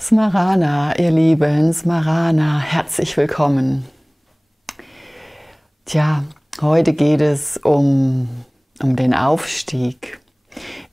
Smarana, ihr Lieben, Smarana, herzlich willkommen. Tja, heute geht es um, um den Aufstieg.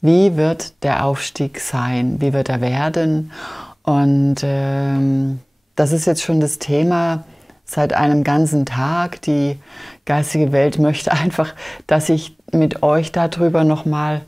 Wie wird der Aufstieg sein? Wie wird er werden? Und ähm, das ist jetzt schon das Thema seit einem ganzen Tag. Die geistige Welt möchte einfach, dass ich mit euch darüber nochmal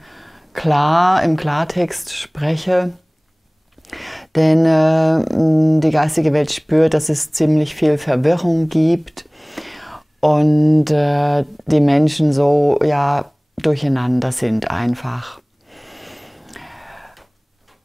klar im Klartext spreche denn äh, die geistige Welt spürt, dass es ziemlich viel Verwirrung gibt und äh, die Menschen so ja durcheinander sind einfach.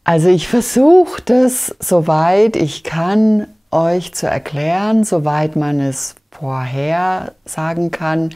Also ich versuche das, soweit ich kann, euch zu erklären, soweit man es vorher sagen kann,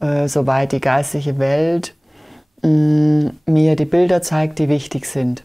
äh, soweit die geistige Welt mh, mir die Bilder zeigt, die wichtig sind.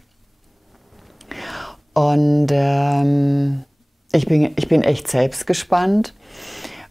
Und ähm, ich, bin, ich bin echt selbst gespannt,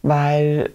weil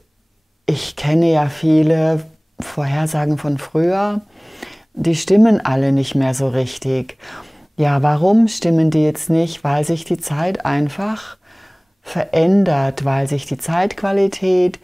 ich kenne ja viele Vorhersagen von früher, die stimmen alle nicht mehr so richtig. Ja, warum stimmen die jetzt nicht? Weil sich die Zeit einfach verändert, weil sich die Zeitqualität,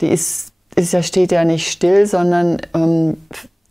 die ist, ist ja, steht ja nicht still, sondern ähm,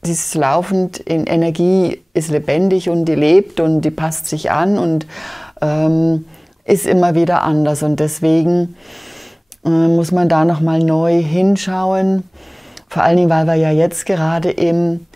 die ist laufend in Energie, ist lebendig und die lebt und die passt sich an und ähm, ist immer wieder anders. Und deswegen äh, muss man da nochmal neu hinschauen. Vor allen Dingen, weil wir ja jetzt gerade eben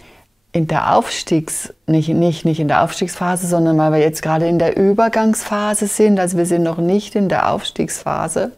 in der Aufstiegs, nicht, nicht, nicht in der Aufstiegsphase, sondern weil wir jetzt gerade in der Übergangsphase sind. Also wir sind noch nicht in der Aufstiegsphase.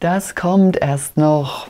Das kommt erst noch.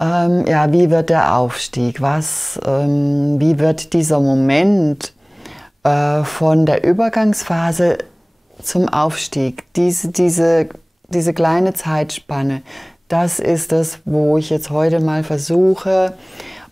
Ähm, ja, wie wird der Aufstieg? Was, ähm, wie wird dieser Moment äh, von der Übergangsphase zum Aufstieg, diese, diese, diese kleine Zeitspanne, das ist es, wo ich jetzt heute mal versuche,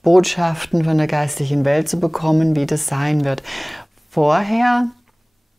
Botschaften von der geistlichen Welt zu bekommen, wie das sein wird. Vorher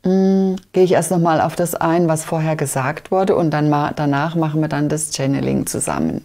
hm, gehe ich erst nochmal auf das ein, was vorher gesagt wurde und dann ma danach machen wir dann das Channeling zusammen.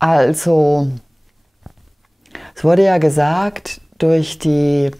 Also, es wurde ja gesagt, durch die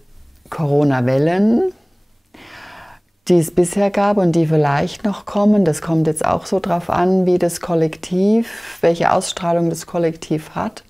Corona-Wellen, die es bisher gab und die vielleicht noch kommen, das kommt jetzt auch so drauf an, wie das Kollektiv, welche Ausstrahlung das Kollektiv hat.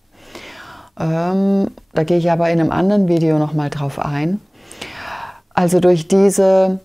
Ähm, da gehe ich aber in einem anderen Video nochmal drauf ein. Also durch diese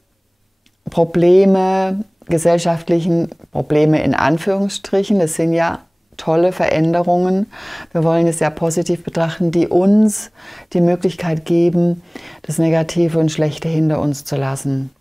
Probleme, gesellschaftlichen Probleme in Anführungsstrichen, das sind ja tolle Veränderungen. Wir wollen es ja positiv betrachten, die uns die Möglichkeit geben, das Negative und Schlechte hinter uns zu lassen.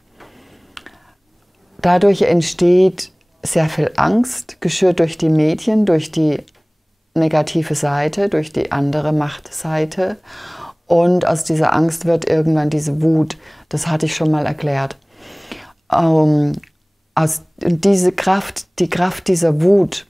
Dadurch entsteht sehr viel Angst, geschürt durch die Medien, durch die negative Seite, durch die andere Machtseite. Und aus dieser Angst wird irgendwann diese Wut. Das hatte ich schon mal erklärt. Ähm, aus, diese Kraft, die Kraft dieser Wut,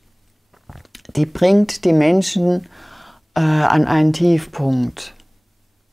die bringt die Menschen äh, an einen Tiefpunkt,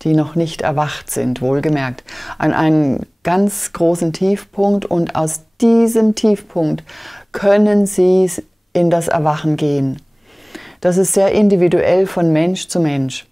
die noch nicht erwacht sind, wohlgemerkt, an einen ganz großen Tiefpunkt und aus diesem Tiefpunkt können sie in das Erwachen gehen. Das ist sehr individuell von Mensch zu Mensch.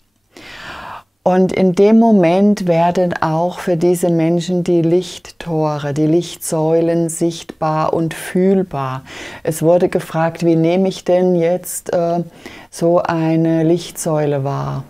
Und in dem Moment werden auch für diese Menschen die Lichttore, die Lichtsäulen sichtbar und fühlbar. Es wurde gefragt, wie nehme ich denn jetzt äh, so eine Lichtsäule wahr?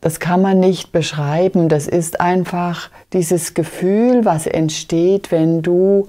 Das kann man nicht beschreiben, das ist einfach dieses Gefühl, was entsteht, wenn du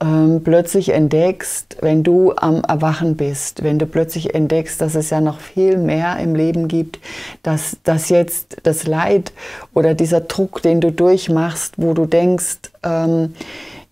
ähm, plötzlich entdeckst, wenn du am Erwachen bist, wenn du plötzlich entdeckst, dass es ja noch viel mehr im Leben gibt, dass, dass jetzt das Leid oder dieser Druck, den du durchmachst, wo du denkst, ähm,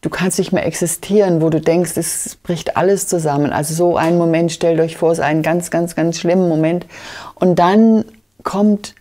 du kannst nicht mehr existieren, wo du denkst, es bricht alles zusammen. Also so ein Moment, stellt euch vor, ist ein ganz, ganz, ganz schlimmer Moment. Und dann kommt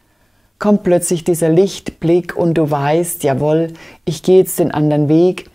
kommt plötzlich dieser Lichtblick und du weißt, jawohl, ich gehe jetzt den anderen Weg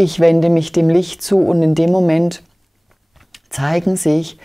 ich wende mich dem Licht zu und in dem Moment zeigen sich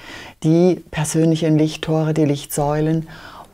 die persönlichen Lichttore, die Lichtsäulen,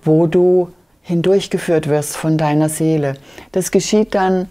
wo du hindurchgeführt wirst von deiner Seele. Das geschieht dann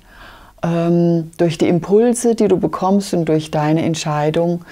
ähm, durch die Impulse, die du bekommst und durch deine Entscheidung,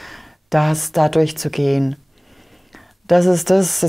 das da durchzugehen. Das ist das,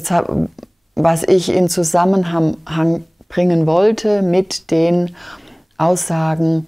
was ich in Zusammenhang bringen wollte mit den Aussagen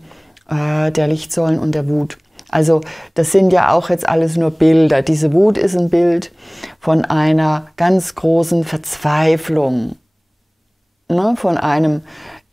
äh, der Lichtsäulen und der Wut. Also das sind ja auch jetzt alles nur Bilder. Diese Wut ist ein Bild von einer ganz großen Verzweiflung, ne? von einem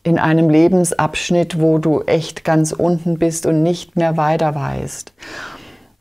in einem Lebensabschnitt, wo du echt ganz unten bist und nicht mehr weiter weißt.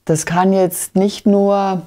Das kann jetzt nicht nur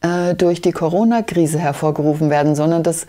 äh, durch die Corona-Krise hervorgerufen werden, sondern das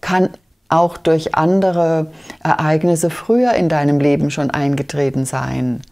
kann auch durch andere Ereignisse früher in deinem Leben schon eingetreten sein.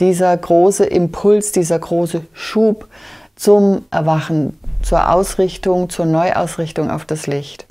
Dieser große Impuls, dieser große Schub zum Erwachen, zur Ausrichtung, zur Neuausrichtung auf das Licht.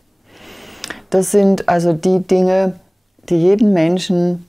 Das sind also die Dinge, die jeden Menschen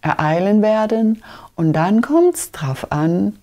ereilen werden. Und dann kommt es darauf an,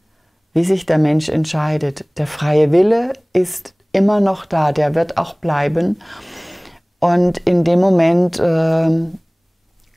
wie sich der Mensch entscheidet. Der freie Wille ist immer noch da, der wird auch bleiben. Und in dem Moment äh,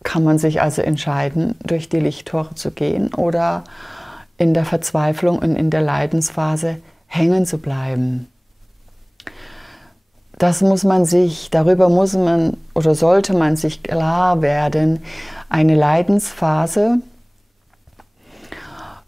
kann man sich also entscheiden, durch die Lichttore zu gehen oder in der Verzweiflung und in der Leidensphase hängen zu bleiben. Das muss man sich, darüber muss man oder sollte man sich klar werden. Eine Leidensphase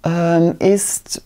ähm, ist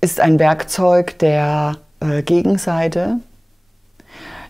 ist ein Werkzeug der äh, Gegenseite.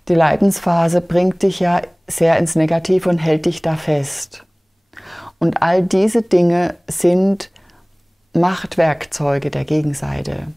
Die Leidensphase bringt dich ja sehr ins Negativ und hält dich da fest. Und all diese Dinge sind Machtwerkzeuge der Gegenseite.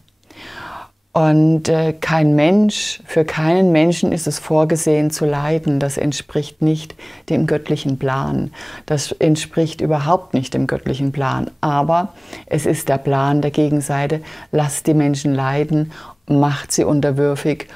Und äh, kein Mensch, für keinen Menschen ist es vorgesehen zu leiden. Das entspricht nicht dem göttlichen Plan. Das entspricht überhaupt nicht dem göttlichen Plan. Aber es ist der Plan der Gegenseite. Lasst die Menschen leiden, macht sie unterwürfig,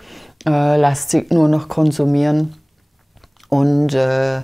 äh, lasst sie nur noch konsumieren. Und äh,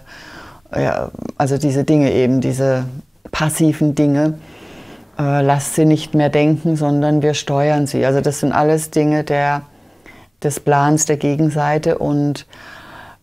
ja, also diese Dinge eben, diese passiven Dinge äh, lasst sie nicht mehr denken, sondern wir steuern sie. Also das sind alles Dinge der, des Plans der Gegenseite und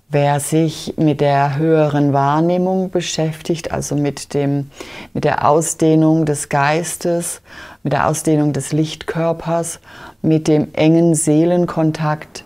wer sich mit der höheren Wahrnehmung beschäftigt, also mit, dem, mit der Ausdehnung des Geistes, mit der Ausdehnung des Lichtkörpers, mit dem engen Seelenkontakt,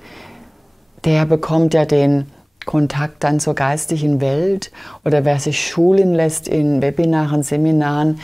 der bekommt ja den Kontakt dann zur geistigen Welt oder wer sich schulen lässt in Webinaren, Seminaren,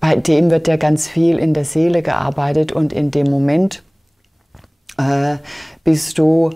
bei dem wird ja ganz viel in der Seele gearbeitet und in dem Moment äh, bist du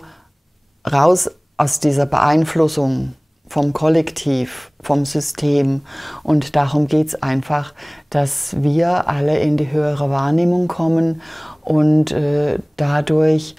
raus aus dieser Beeinflussung vom Kollektiv, vom System. Und darum geht es einfach, dass wir alle in die höhere Wahrnehmung kommen und äh, dadurch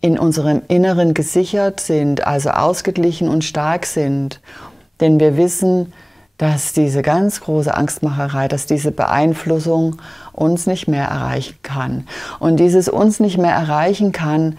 in unserem Inneren gesichert sind, also ausgeglichen und stark sind. Denn wir wissen, dass diese ganz große Angstmacherei, dass diese Beeinflussung uns nicht mehr erreichen kann. Und dieses uns nicht mehr erreichen kann,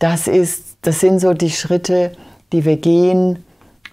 das, ist, das sind so die Schritte, die wir gehen,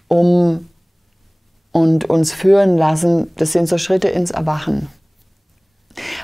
um und uns führen lassen. Das sind so Schritte ins Erwachen.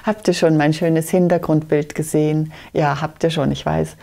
Habt ihr schon mein schönes Hintergrundbild gesehen? Ja, habt ihr schon, ich weiß.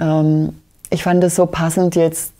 Ähm, ich fand es so passend jetzt,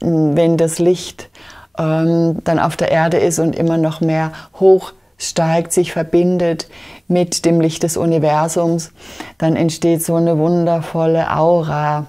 wenn das Licht ähm, dann auf der Erde ist und immer noch mehr hochsteigt, sich verbindet mit dem Licht des Universums, dann entsteht so eine wundervolle Aura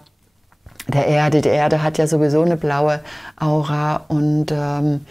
der Erde. Die Erde hat ja sowieso eine blaue Aura und ähm,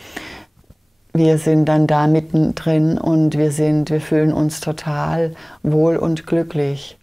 wir sind dann da mittendrin und wir sind, wir fühlen uns total wohl und glücklich.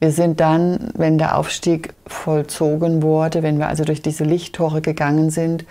Wir sind dann, wenn der Aufstieg vollzogen wurde, wenn wir also durch diese Lichttore gegangen sind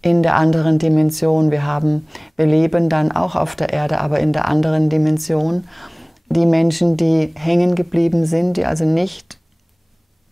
in der anderen Dimension. Wir, haben, wir leben dann auch auf der Erde, aber in der anderen Dimension. Die Menschen, die hängen geblieben sind, die also nicht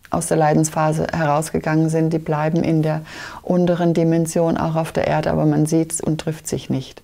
aus der Leidensphase herausgegangen sind, die bleiben in der unteren Dimension auch auf der Erde, aber man sieht es und trifft sich nicht.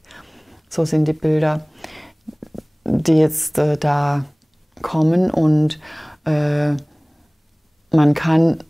So sind die Bilder, die jetzt äh, da kommen und äh, man kann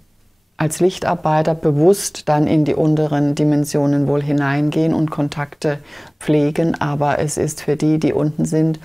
als Lichtarbeiter bewusst dann in die unteren Dimensionen wohl hineingehen und Kontakte pflegen, aber es ist für die, die unten sind,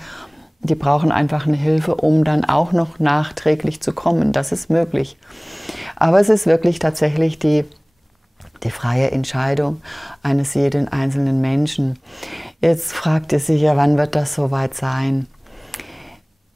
die brauchen einfach eine Hilfe, um dann auch noch nachträglich zu kommen. Das ist möglich. Aber es ist wirklich tatsächlich die, die freie Entscheidung eines jeden einzelnen Menschen. Jetzt fragt ihr sich ja, wann wird das soweit sein?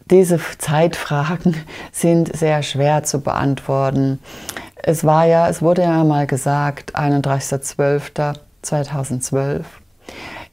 Diese Zeitfragen sind sehr schwer zu beantworten. Es war ja, es wurde ja mal gesagt, 31.12.2012.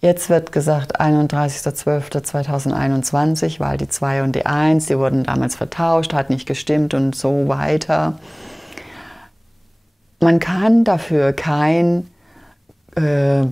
Jetzt wird gesagt 31.12.2021, weil die 2 und die 1, die wurden damals vertauscht, hat nicht gestimmt und so weiter. Man kann dafür kein äh,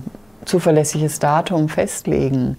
zuverlässiges Datum festlegen,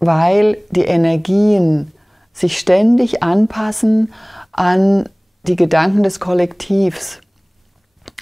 weil die Energien sich ständig anpassen an die Gedanken des Kollektivs.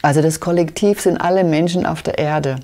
Also das Kollektiv sind alle Menschen auf der Erde.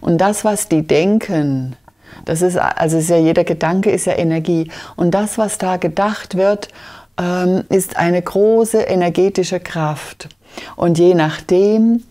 Und das, was die denken, das ist, also ist ja jeder Gedanke ist ja Energie. Und das, was da gedacht wird, ähm, ist eine große energetische Kraft. Und je nachdem,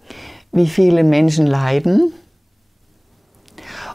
wie viele Menschen leiden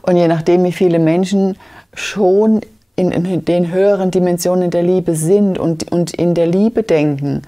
und je nachdem, wie viele Menschen schon in, in den höheren Dimensionen der Liebe sind und, und in der Liebe denken,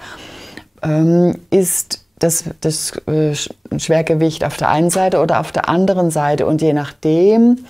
ähm, ist das, das äh, Schwergewicht auf der einen Seite oder auf der anderen Seite. Und je nachdem,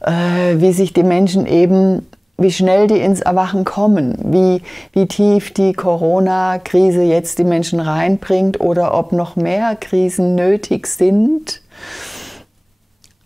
äh, wie sich die Menschen eben, wie schnell die ins Erwachen kommen, wie, wie tief die Corona-Krise jetzt die Menschen reinbringt oder ob noch mehr Krisen nötig sind,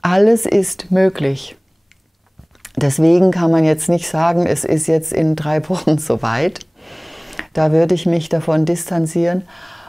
alles ist möglich. Deswegen kann man jetzt nicht sagen, es ist jetzt in drei Wochen soweit. Da würde ich mich davon distanzieren.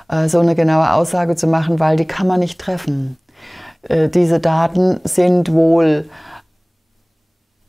Äh, so eine genaue Aussage zu machen, weil die kann man nicht treffen. Äh, diese Daten sind wohl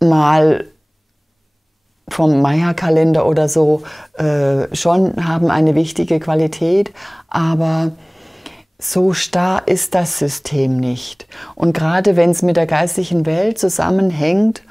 mal vom Maya-Kalender oder so äh, schon haben eine wichtige Qualität, aber so starr ist das System nicht. Und gerade wenn es mit der geistigen Welt zusammenhängt,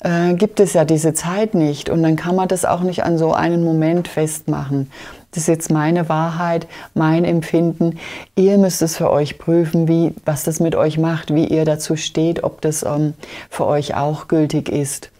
äh, gibt es ja diese Zeit nicht. Und dann kann man das auch nicht an so einen Moment festmachen. Das ist jetzt meine Wahrheit, mein Empfinden. Ihr müsst es für euch prüfen, wie, was das mit euch macht, wie ihr dazu steht, ob das ähm, für euch auch gültig ist.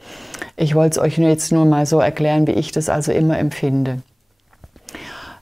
Ich wollte es euch jetzt nur mal so erklären, wie ich das also immer empfinde.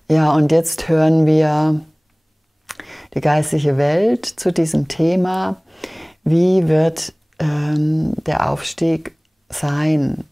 Ja, und jetzt hören wir die geistliche Welt zu diesem Thema. Wie wird ähm, der Aufstieg sein?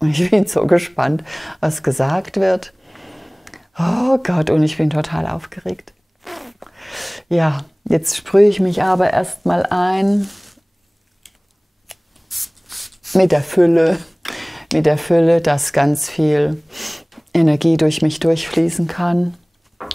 Und ich bin so gespannt, was gesagt wird. Oh Gott, und ich bin total aufgeregt. Ja, jetzt sprühe ich mich aber erstmal ein mit der Fülle, mit der Fülle, dass ganz viel Energie durch mich durchfließen kann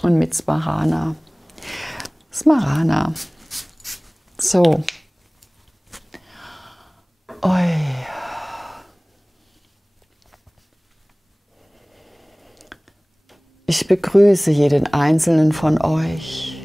und mit Smarana. Smarana. So. Oi. Ich begrüße jeden einzelnen von euch.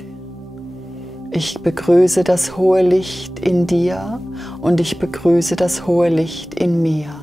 Ich begrüße das hohe Licht in dir und ich begrüße das hohe Licht in mir.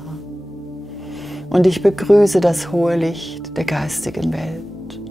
Und ich begrüße das hohe Licht der geistigen Welt.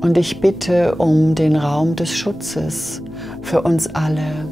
Und ich bitte um den Raum des Schutzes für uns alle,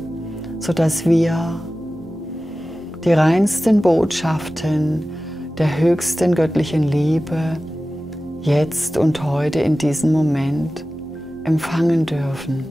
sodass wir die reinsten Botschaften der höchsten göttlichen Liebe jetzt und heute in diesem Moment empfangen dürfen.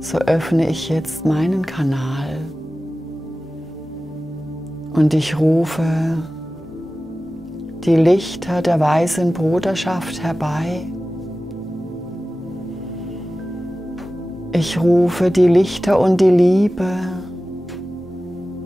So öffne ich jetzt meinen Kanal und ich rufe die Lichter der weißen Bruderschaft herbei. Ich rufe die Lichter und die Liebe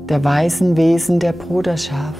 der weisen Wesen der Bruderschaft.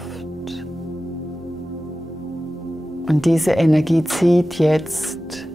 Und diese Energie zieht jetzt,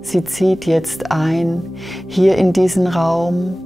sie zieht jetzt ein, hier in diesen Raum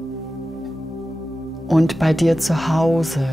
und bei dir zu Hause.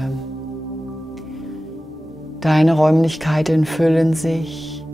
Deine Räumlichkeiten füllen sich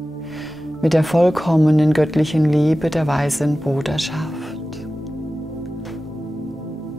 mit der vollkommenen göttlichen Liebe der weisen Bruderschaft.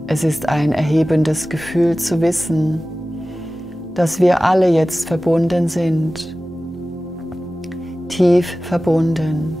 Es ist ein erhebendes Gefühl zu wissen, dass wir alle jetzt verbunden sind, tief verbunden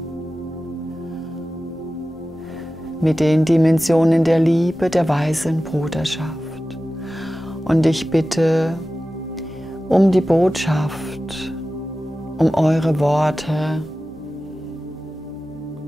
mit den Dimensionen der Liebe der weisen Bruderschaft. Und ich bitte um die Botschaft, um eure Worte,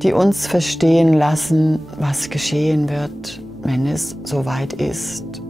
die uns verstehen lassen, was geschehen wird wenn es soweit ist.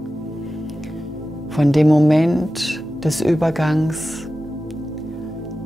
Von dem Moment des Übergangs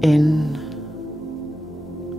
in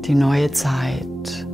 die neue Zeit.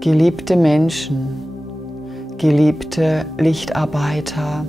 Geliebte Menschen, geliebte Lichtarbeiter,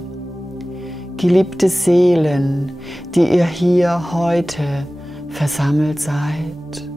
geliebte Seelen, die ihr hier heute versammelt seid.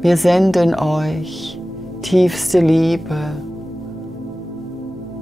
Wir senden euch tiefste Liebe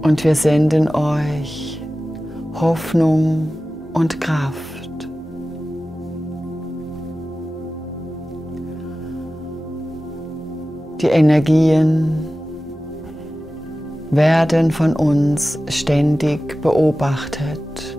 und wir senden euch Hoffnung und Kraft. Die Energien werden von uns ständig beobachtet.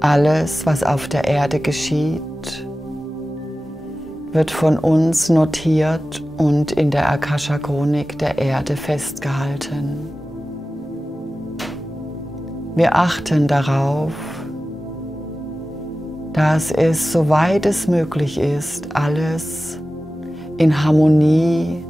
Alles, was auf der Erde geschieht, wird von uns notiert und in der Akasha-Chronik der Erde festgehalten. Wir achten darauf, dass es, soweit es möglich ist, alles in Harmonie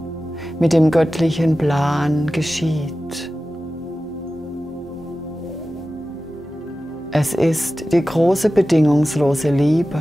mit dem göttlichen Plan geschieht. Es ist die große bedingungslose Liebe,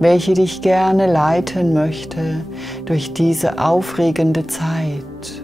welche dich gerne leiten möchte durch diese aufregende Zeit.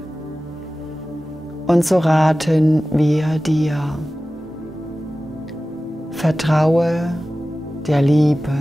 Und so raten wir dir, vertraue der Liebe,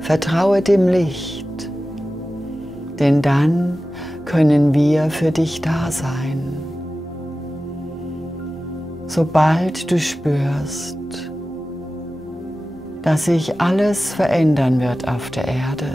vertraue dem Licht, denn dann können wir für dich da sein. Sobald du spürst, dass sich alles verändern wird auf der Erde,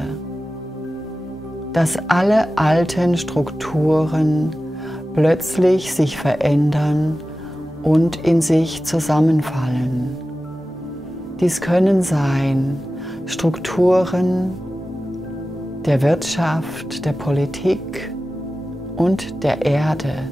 dass alle alten Strukturen plötzlich sich verändern und in sich zusammenfallen. Dies können sein Strukturen der Wirtschaft, der Politik und der Erde.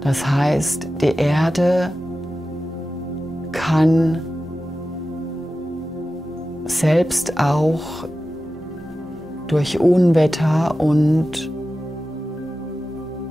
Das heißt, die Erde kann selbst auch durch Unwetter und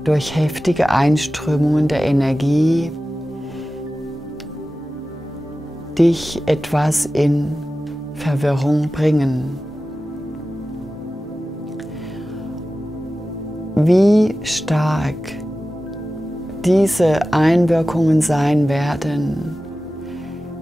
durch heftige Einströmungen der Energie dich etwas in Verwirrung bringen. Wie stark diese Einwirkungen sein werden,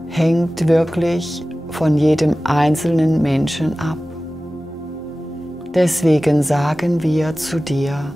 hängt wirklich von jedem einzelnen Menschen ab. Deswegen sagen wir zu dir,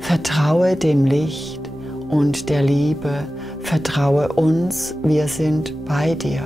vertraue dem Licht und der Liebe, vertraue uns, wir sind bei dir.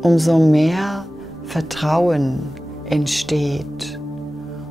Umso mehr Vertrauen entsteht,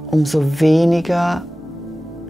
umso weniger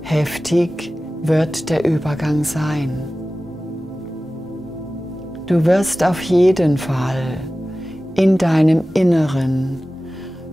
heftig wird der Übergang sein. Du wirst auf jeden Fall in deinem Inneren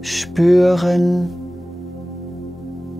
spüren,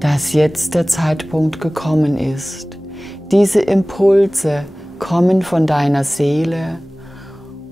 dass jetzt der Zeitpunkt gekommen ist. Diese Impulse kommen von deiner Seele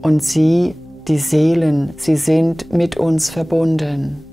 und sie, die Seelen, sie sind mit uns verbunden.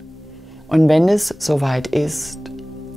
Und wenn es soweit ist,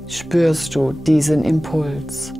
spürst du diesen Impuls.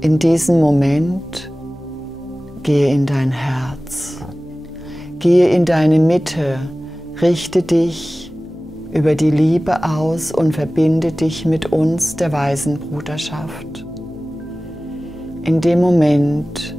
In diesem Moment gehe in dein Herz. Gehe in deine Mitte, richte dich über die Liebe aus und verbinde dich mit uns, der weisen Bruderschaft. In dem Moment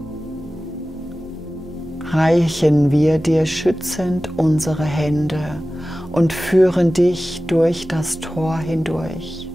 reichen wir dir schützend unsere Hände und führen dich durch das Tor hindurch,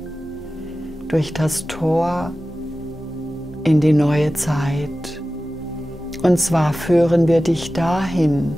durch das Tor in die neue Zeit. Und zwar führen wir dich dahin,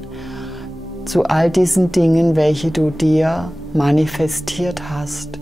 zu all diesen Dingen, welche du dir manifestiert hast.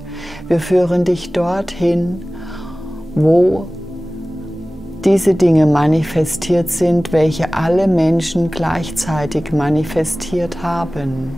Wir führen dich dorthin, wo diese Dinge manifestiert sind, welche alle Menschen gleichzeitig manifestiert haben.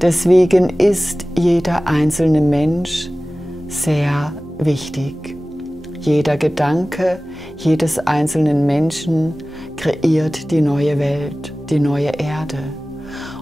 Deswegen ist jeder einzelne Mensch sehr wichtig. Jeder Gedanke jedes einzelnen Menschen kreiert die neue Welt, die neue Erde.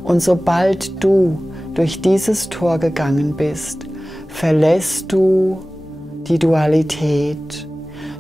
Und sobald du durch dieses Tor gegangen bist, verlässt du die Dualität.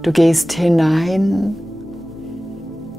Du gehst hinein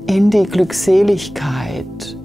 in die Glückseligkeit.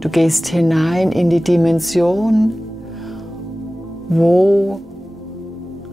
Du gehst hinein in die Dimension, wo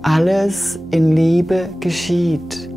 alles in Liebe geschieht.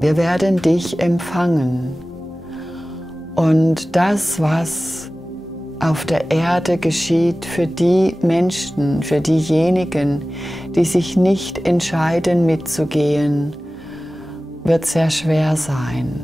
Wir werden dich empfangen und das, was auf der Erde geschieht für die Menschen, für diejenigen, die sich nicht entscheiden mitzugehen, wird sehr schwer sein.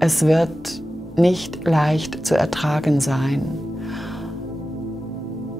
Es wird nicht leicht zu ertragen sein.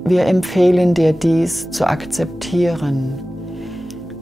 Wir empfehlen dir dies zu akzeptieren,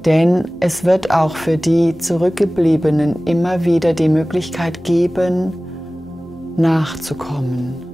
denn es wird auch für die Zurückgebliebenen immer wieder die Möglichkeit geben, nachzukommen.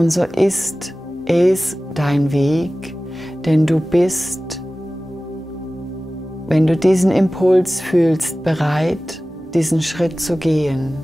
Und so ist es dein Weg, denn du bist, wenn du diesen Impuls fühlst, bereit, diesen Schritt zu gehen.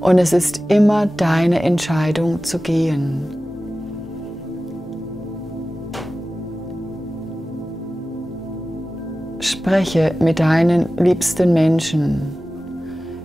Und es ist immer deine Entscheidung zu gehen. Spreche mit deinen liebsten Menschen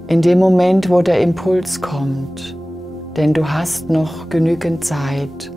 in dem Moment, wo der Impuls kommt, denn du hast noch genügend Zeit.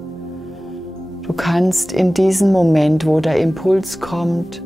Du kannst in diesem Moment, wo der Impuls kommt,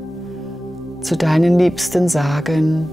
zu deinen Liebsten sagen,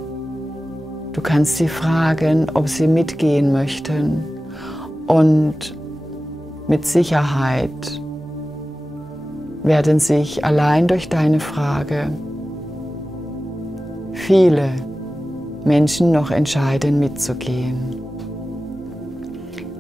du kannst sie fragen, ob sie mitgehen möchten und mit Sicherheit werden sich allein durch deine Frage viele Menschen noch entscheiden mitzugehen.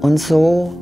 Und so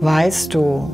weißt du,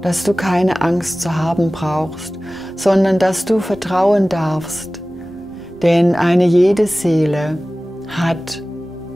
dass du keine Angst zu haben brauchst, sondern dass du vertrauen darfst, denn eine jede Seele hat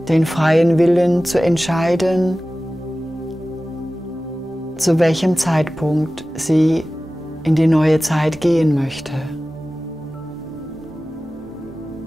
den freien Willen zu entscheiden, zu welchem Zeitpunkt sie in die neue Zeit gehen möchte.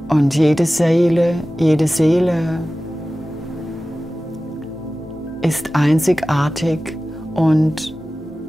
Und jede Seele, jede Seele ist einzigartig und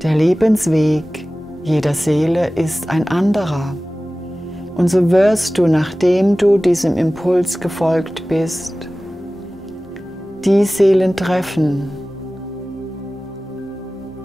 der Lebensweg jeder Seele ist ein anderer. Und so wirst du, nachdem du diesem Impuls gefolgt bist, die Seelen treffen,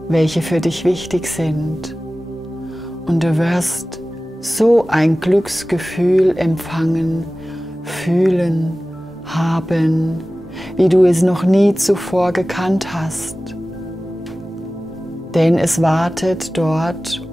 welche für dich wichtig sind. Und du wirst so ein Glücksgefühl empfangen, fühlen, haben, wie du es noch nie zuvor gekannt hast. Denn es wartet dort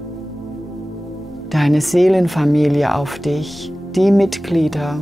deine Seelenfamilie auf dich, die Mitglieder,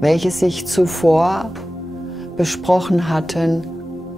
welche sich zuvor besprochen hatten,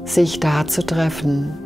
sich da zu treffen,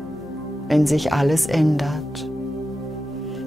wenn sich alles ändert.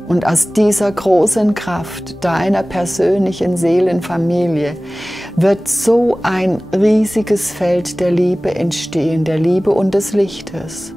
Und aus dieser großen Kraft deiner persönlichen Seelenfamilie wird so ein riesiges Feld der Liebe entstehen, der Liebe und des Lichtes.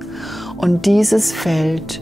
Und dieses Feld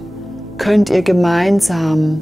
könnt ihr gemeinsam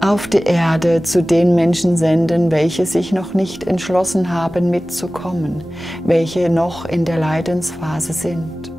auf die Erde zu den Menschen senden, welche sich noch nicht entschlossen haben mitzukommen, welche noch in der Leidensphase sind.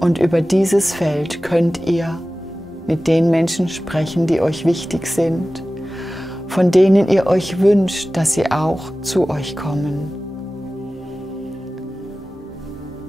Und über dieses Feld könnt ihr mit den Menschen sprechen, die euch wichtig sind, von denen ihr euch wünscht, dass sie auch zu euch kommen.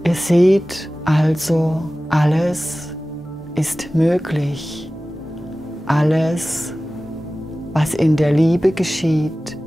Ihr seht also, alles ist möglich. Alles, was in der Liebe geschieht,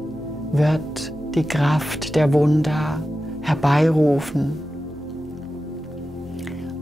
wird die Kraft der Wunder herbeirufen.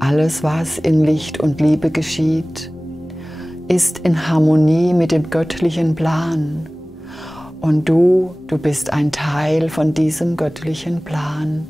Alles, was in Licht und Liebe geschieht, ist in Harmonie mit dem göttlichen Plan. Und du, du bist ein Teil von diesem göttlichen Plan.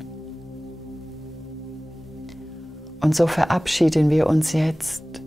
Und so verabschieden wir uns jetzt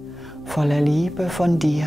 voller Liebe von dir.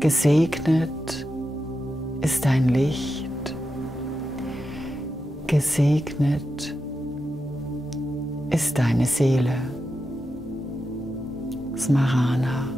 Gesegnet ist dein Licht. Gesegnet ist deine Seele. Smarana.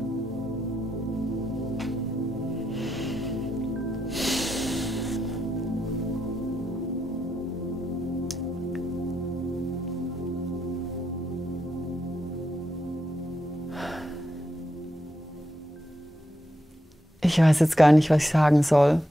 Ich weiß jetzt gar nicht, was ich sagen soll.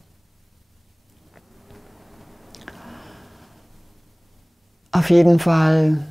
Auf jeden Fall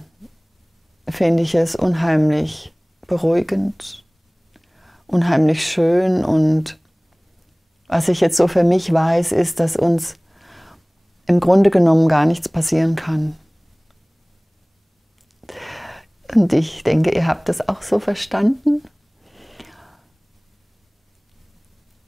finde ich es unheimlich beruhigend, unheimlich schön und was ich jetzt so für mich weiß, ist, dass uns im Grunde genommen gar nichts passieren kann. Und ich denke, ihr habt das auch so verstanden.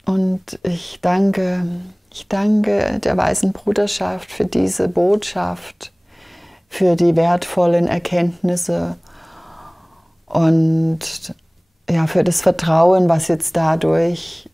Und ich danke, ich danke der Weißen Bruderschaft für diese Botschaft, für die wertvollen Erkenntnisse und ja, für das Vertrauen, was jetzt dadurch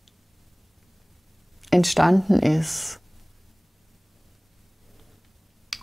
entstanden ist.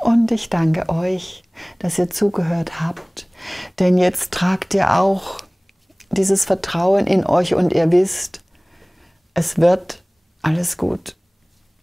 Und ich danke euch, dass ihr zugehört habt, denn jetzt tragt ihr auch dieses Vertrauen in euch und ihr wisst, es wird alles gut.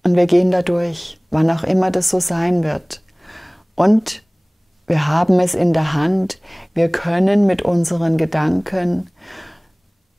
Und wir gehen da durch, wann auch immer das so sein wird. Und wir haben es in der Hand, wir können mit unseren Gedanken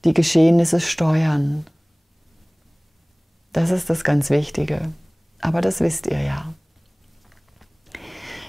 die Geschehnisse steuern. Das ist das ganz Wichtige. Aber das wisst ihr ja.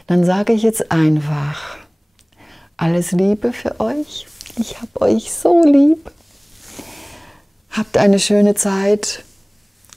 Dann sage ich jetzt einfach, alles Liebe für euch. Ich habe euch so lieb. Habt eine schöne Zeit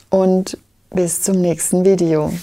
und bis zum nächsten Video.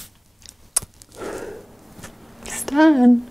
Bis dann.